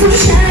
Sunshine.